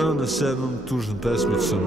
Evo nas s jednom tužnom pesmicom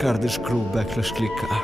Kardiš crew backlash klika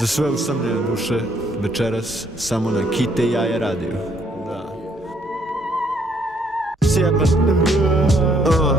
Za sve usamljene duše večeras samo na Kite i Jaja radio Da. Sjeban uh, uh,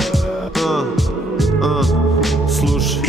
uh. Slušaj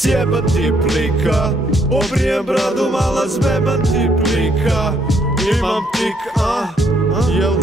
Sjeban ti plika Obrijem bradu mala zbeban ti plika Imam tik a Jel,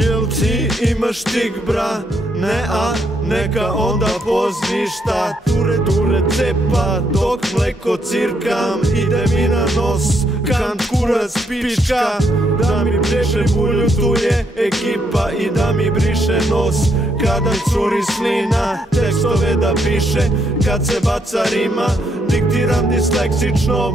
jel ti imaš tik bra? Ne a neka onda pozni šta Ture ture cepa dok mleko cirkam. Ide mi na nos kant kurac pička. Da mi briše bulju tu je ekipa I da mi briše nos. Kada curi slina tekstove da piše Kad se baca rima Diktiram disleksično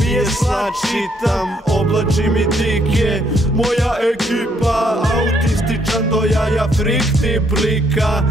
bijesla čitam Oblači mi dike Moja ekipa Autističan do jaja frik ti plika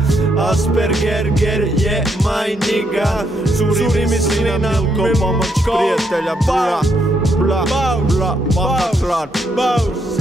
Asperger ger je my nigga Curi mi slina Milko pomoć prijatelja Bla, bla, Baus, bla, bamba baus, klar baus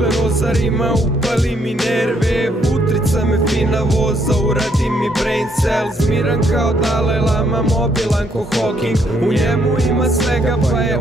Kao Ricky Rouse Multipla skleroza rima upali mi nerve Putrica me fina voza uradi mi brain cells. Miran kao Dalai Lama mobilan ko Hawking. U njemu ima svega pa je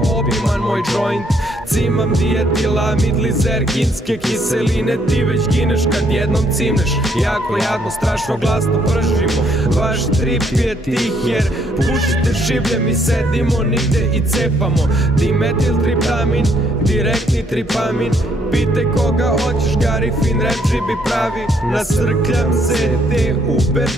moj joint. Cimam dietilamid lizerginske kiseline. Ti već gineš kad jednom cimneš. Jako jadno, strašno glasno pržimo. Vaš trip je tih jer Pušite šibljem i sedimo nigde i cepamo. Dimetil triptamin, direktni tripamin. Pitaj koga hoćeš, Gari fin rap žibi pravi. Nasrkljam se te uber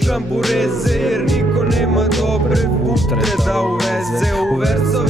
džambureze Jer niko nema dobre putre da uveze U versovima laže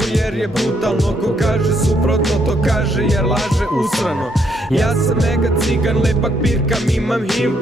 svako jer je brutalno. Ko kaže suprotno to kaže jer laže usrano. Ja sam mega cigan, lepak pirkam, imam him.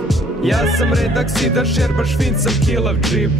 Ja sam redak sida, šerbaš fin sam kilav džip